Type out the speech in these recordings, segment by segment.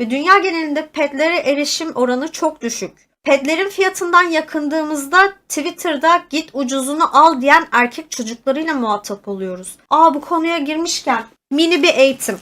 ve dünya genelinde pedlere erişim oranı çok düşük. Pedlerin fiyatından yakındığımızda Twitter'da git ucuzunu al diyen erkek çocuklarıyla muhatap oluyoruz. Aa bu konuya girmişken mini bir eğitim.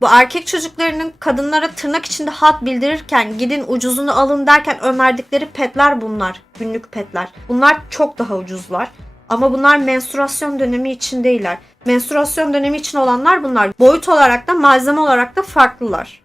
Bu erkek çocuklarının kadınlara tırnak içinde hat bildirirken gidin ucuzunu alın derken ömerdikleri petler bunlar. Günlük petler. Bunlar çok daha ucuzlar. Ama bunlar menstruasyon dönemi için değiller. Menstruasyon dönemi için olanlar bunlar. Boyut olarak da malzeme olarak da farklılar.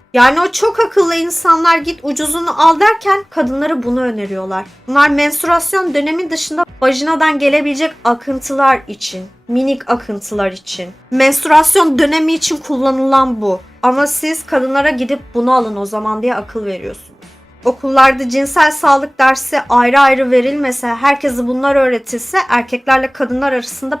Yani o çok akıllı insanlar git ucuzunu al derken kadınlara bunu öneriyorlar. Bunlar menstruasyon dönemi dışında vajinadan gelebilecek akıntılar için, minik akıntılar için. Menstruasyon dönemi için kullanılan bu. Ama siz kadınlara gidip bunu alın o zaman diye akıl veriyorsunuz. Okullarda cinsel sağlık dersi ayrı ayrı verilmese, herkese bunlar öğretilse erkeklerle kadınlar arasında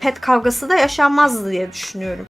pet kavgası da yaşanmazdı diye düşünüyorum.